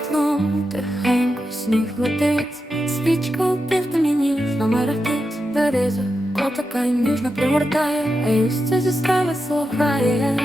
вікном тихенько сніг летить, свічка у мені на мерехтить береза, котика й ніжно пригортає, а листя зі скави слухає.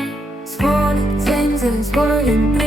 Сходить день за згорім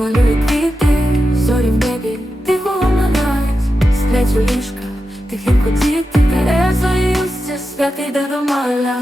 малює квіти, зорі в небі, тихо лунають, сплять у ліжках, тихенько діти, Тереза і святий дедо маля.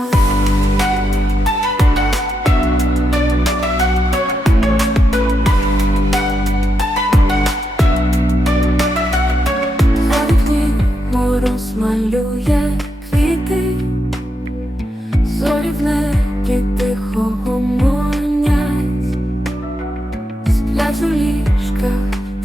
На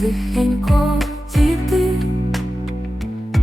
тихенько діти,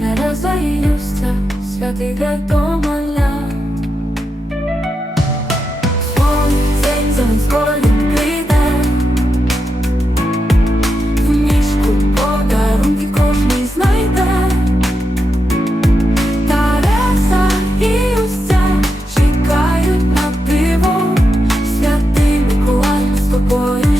не Юстя, святий для маля.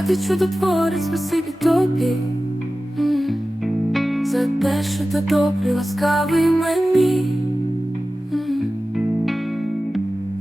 Святий чудотворець, спасибі тобі, за те, що ти добрий, ласкавий мені.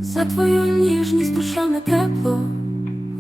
За твою ніжність душевне тепло,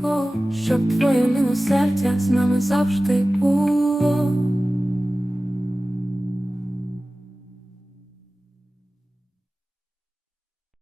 О, щоб твоє милосердя з нами завжди